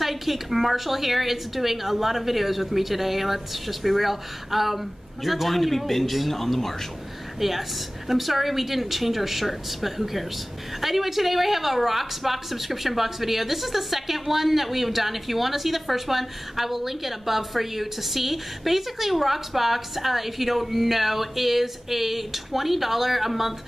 sidekick Marshall here. It's doing a lot of videos with me today. Let's just be real. Um, You're going to be binging on the Marshall. Yes. I'm sorry we didn't change our shirts, but who cares? Anyway, today we have a Rocksbox subscription box video. This is the second one that we've done. If you want to see the first one, I will link it above for you to see. Basically, Rocksbox, uh, if you don't know, is a $20 a month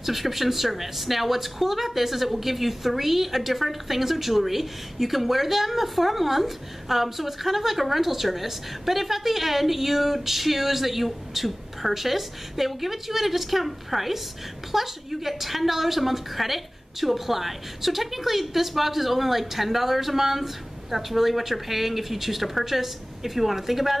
subscription service. Now, what's cool about this is it will give you three uh, different things of jewelry. You can wear them for a month, um, so it's kind of like a rental service. But if at the end you choose that you to purchase, they will give it to you at a discount price. Plus, you get $10 a month credit to apply. So technically, this box is only like $10 a month. That's really what you're paying if you choose to purchase, if you want to think about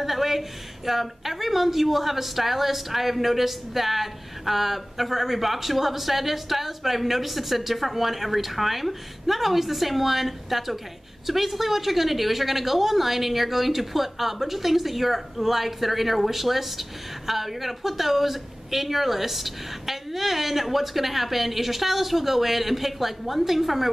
it that way. Um, every month you will have a stylist. I have noticed that uh, for every box you will have a stylist, but I've noticed it's a different one every time. Not always the same one, that's okay. So basically what you're gonna do is you're gonna go online and you're going to put a bunch of things that you're like that are in your wish list. Uh, you're gonna put those in your list and then what's going to happen is your stylist will go in and pick like one thing from your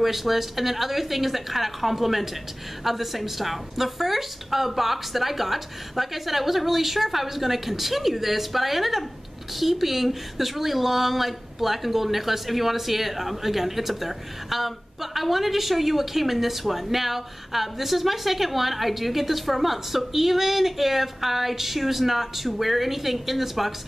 wish list and then other things that kind of complement it of the same style. The first uh, box that I got, like I said, I wasn't really sure if I was going to continue this, but I ended up keeping this really long like black and gold necklace. If you want to see it, um, again, it's up there. Um, but I wanted to show you what came in this one. Now, uh, this is my second one. I do get this for a month. So even if I choose not to wear anything in this box,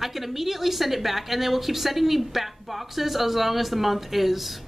I can immediately send it back and they will keep sending me back boxes as long as the month is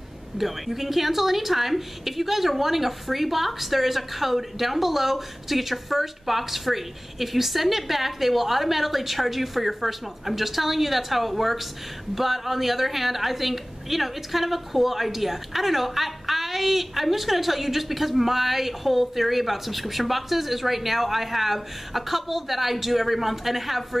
going. You can cancel anytime. If you guys are wanting a free box, there is a code down below to get your first box free. If you send it back, they will automatically charge you for your first month. I'm just telling you that's how it works. But on the other hand, I think, you know, it's kind of a cool idea. I don't know. I, I, I'm just going to tell you just because my whole theory about subscription boxes is right now I have a couple that I do every month and have for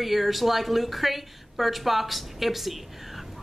years like Loot Crate, Birchbox, Ipsy.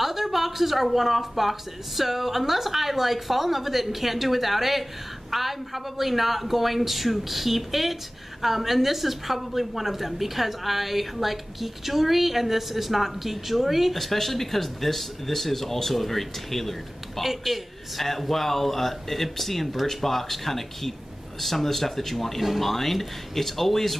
Other boxes are one-off boxes. So unless I like fall in love with it and can't do without it, I'm probably not going to keep it. Um, and this is probably one of them because I like geek jewelry and this is not geek jewelry. Especially because this this is also a very tailored box. It is. Uh, while uh, Ipsy and Birchbox kind of keep some of the stuff that you want in mind, it's always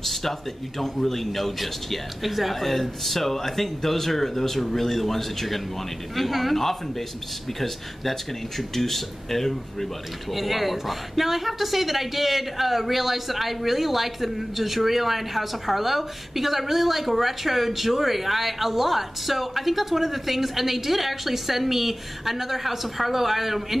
stuff that you don't really know just yet. Exactly. Uh, and so I think those are those are really the ones that you're going to be wanting to do mm-hmm. on an often basis because that's going to introduce everybody to a it lot is. more product. Now I have to say that I did uh, realize that I really like the, the jewelry line House of Harlow because I really like retro jewelry I a lot. So I think that's one of the things, and they did actually send me another House of Harlow item in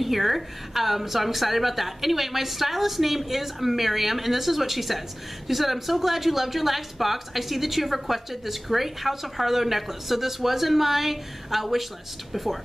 here. Um, so I'm excited about that. Anyway, my stylist name is Miriam, and this is what she says. She said, I'm so glad you loved your last box. I see that you've requested this great House of Harlow necklace. So this was in my uh, wish list before.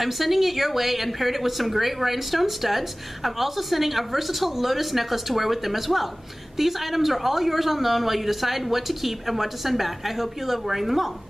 I'm sending it your way and paired it with some great rhinestone studs. I'm also sending a versatile lotus necklace to wear with them as well. These items are all yours on loan while you decide what to keep and what to send back. I hope you love wearing them all.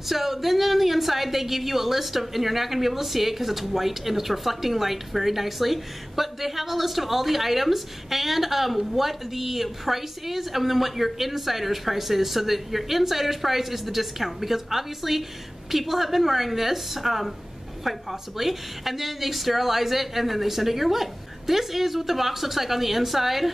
So then on the inside they give you a list of, and you're not going to be able to see it because it's white and it's reflecting light very nicely, but they have a list of all the items and um, what the price is and then what your insider's price is so that your insider's price is the discount because obviously people have been wearing this um, quite possibly and then they sterilize it and then they send it your way. This is what the box looks like on the inside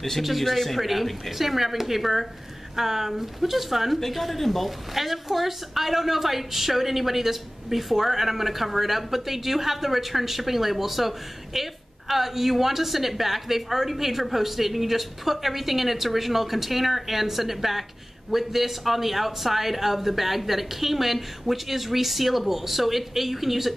which is very pretty. Wrapping same wrapping paper um, which is fun. They got it in bulk. And of course, I don't know if I showed anybody this before, and I'm going to cover it up, but they do have the return shipping label. So if uh, you want to send it back, they've already paid for postage, and you just put everything in its original container and send it back with this on the outside of the bag that it came in, which is resealable. So it, it, you can use it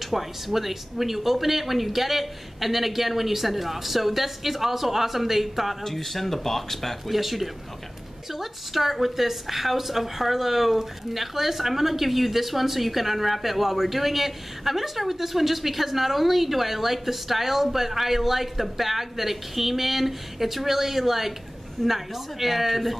twice when they when you open it, when you get it, and then again when you send it off. So this is also awesome. They thought of. Do you send the box back with? Yes, you do. Okay. So let's start with this House of Harlow necklace. I'm gonna give you this one so you can unwrap it while we're doing it. I'm gonna start with this one just because not only do I like the style, but I like the bag that it came in. It's really like nice. And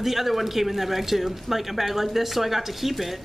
the other one came in that bag too, like a bag like this, so I got to keep it.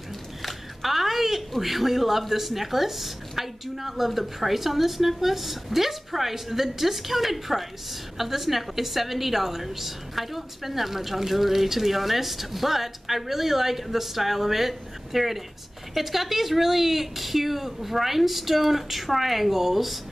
I really love this necklace. I do not love the price on this necklace. This price, the discounted price of this necklace is $70. I don't spend that much on jewelry to be honest, but I really like the style of it. There it is. It's got these really cute rhinestone triangles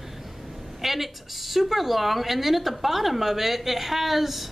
and it's super long and then at the bottom of it, it has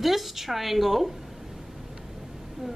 this triangle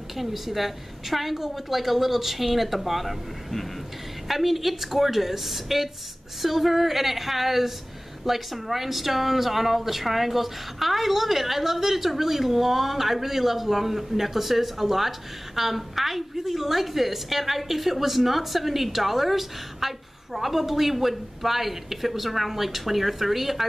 can you see that? Triangle with like a little chain at the bottom. Mm-hmm. i mean it's gorgeous. It's silver and it has like some rhinestones on all the triangles. I love it. I love that it's a really long i really love long necklaces a lot. Um, i really like this and I, if it was not $70 i probably would buy it if it was around like 20 or 30 i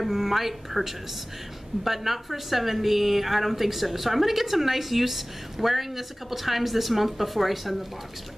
might purchase but not for 70 i don't think so so i'm gonna get some nice use wearing this a couple times this month before i send the box back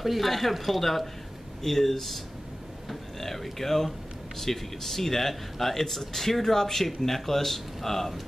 what do you got I have pulled out is there we go. See if you can see that. Uh, it's a teardrop shaped necklace. Um,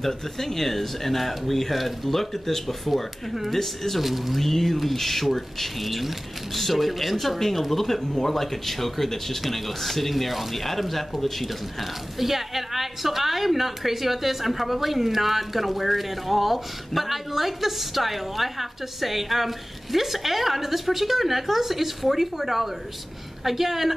the, the thing is, and uh, we had looked at this before, Mm-hmm. this is a really short chain, so it ends up short. being a little bit more like a choker that's just going to go sitting there on the Adam's apple that she doesn't have. Yeah, and I so I'm not crazy about this. I'm probably not gonna wear it at all. But I like the style. I have to say, um, this and this particular necklace is forty four dollars. Again,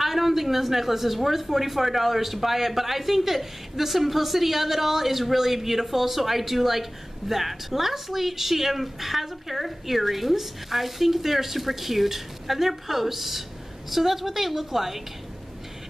I don't think this necklace is worth forty four dollars to buy it, but I think that the simplicity of it all is really beautiful. So I do like that. Lastly, she has a pair of earrings. I think they're super cute, and they're posts. So that's what they look like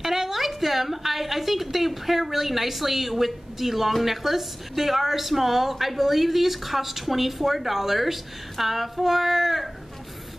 and I like them. I, I think they pair really nicely with the long necklace. They are small. I believe these cost $24 uh, for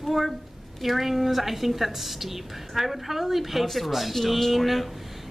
for earrings. I think that's steep. I would probably pay That's 15. rhinestones for you.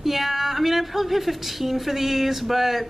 Yeah, I mean, I'd probably pay 15 for these, but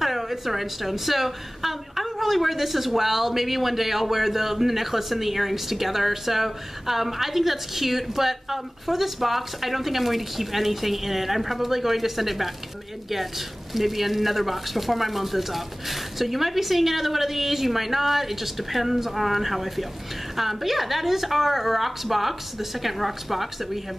I don't know, it's the rhinestone. So um, Probably wear this as well. Maybe one day I'll wear the, the necklace and the earrings together. So um, I think that's cute, but um, for this box, I don't think I'm going to keep anything in it. I'm probably going to send it back and get maybe another box before my month is up. So you might be seeing another one of these, you might not. It just depends on how I feel. Um, but yeah, that is our Rocksbox, the second Rocksbox that we have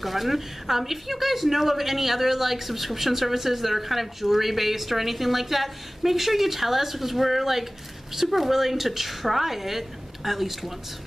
gotten. Um, if you guys know of any other like subscription services that are kind of jewelry based or anything like that, make sure you tell us because we're like super willing to try it at least once.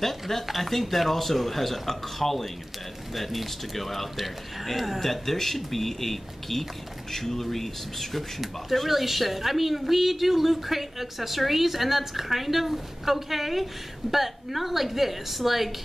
That that I think that also has a, a calling that that needs to go out there, and that there should be a geek jewelry subscription box. There really should. I mean, we do loot crate accessories, and that's kind of okay, but not like this. Like,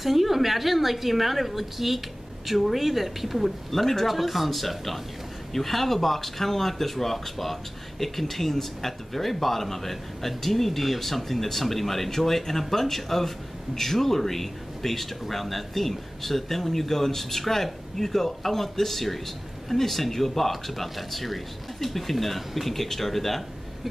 can you imagine like the amount of like, geek jewelry that people would? Let me drop a concept on you. You have a box kind of like this Rocksbox. It contains at the very bottom of it a DVD of something that somebody might enjoy and a bunch of jewelry based around that theme. So that then when you go and subscribe, you go, I want this series, and they send you a box about that series. I think we can uh, we can Kickstarter that. We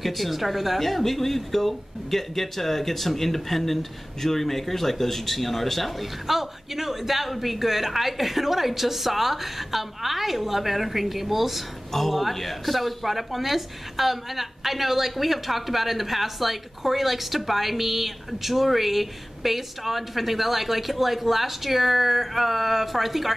Get some- Kickstarter that. Yeah, we, we could go get get uh, get some independent jewelry makers like those you'd see on Artist Alley. Oh, you know that would be good. I you know what I just saw. Um, I love Anne of Green Gables a Oh, lot yes. because I was brought up on this. Um, and I, I know like we have talked about it in the past. Like Corey likes to buy me jewelry based on different things I like. Like like last year uh, for I think our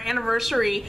anniversary.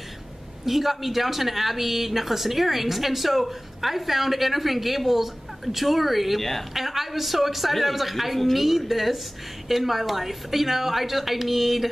He got me Downton Abbey necklace and earrings, Mm-hmm. and so I found Anne of Green Gables jewelry, Yeah. and I was so excited. I was like, I need this in my life. You know, I just I need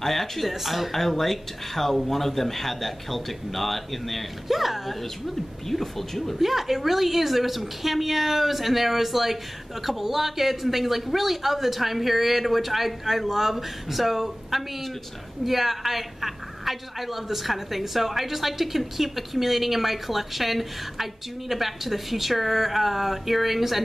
I actually This. I, I liked how one of them had that Celtic knot in there. and Yeah. it was really beautiful jewelry. Yeah, it really is. There was some cameos, and there was like a couple lockets and things like really of the time period, which I I love. So I mean, yeah, I, I I just I love this kind of thing. So I just like to keep accumulating in my collection. I do need a Back to the Future uh, earrings and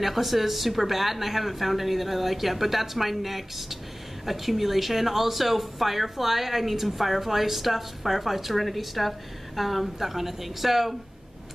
necklaces super bad, and I haven't found any that I like yet. But that's my next accumulation. Also, Firefly. I need some Firefly stuff, Firefly Serenity stuff, um, that kind of thing. So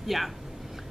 yeah,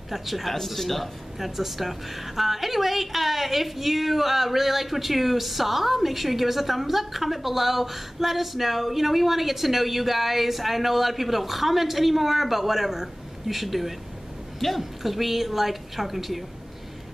that should happen That's the soon. stuff. That's the stuff. Uh, anyway, uh, if you uh, really liked what you saw, make sure you give us a thumbs up, comment below, let us know. You know, we want to get to know you guys. I know a lot of people don't comment anymore, but whatever. You should do it Yeah. because we like talking to you.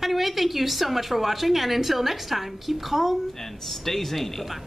Anyway, thank you so much for watching, and until next time, keep calm. And stay zany. Bye.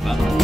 Bye.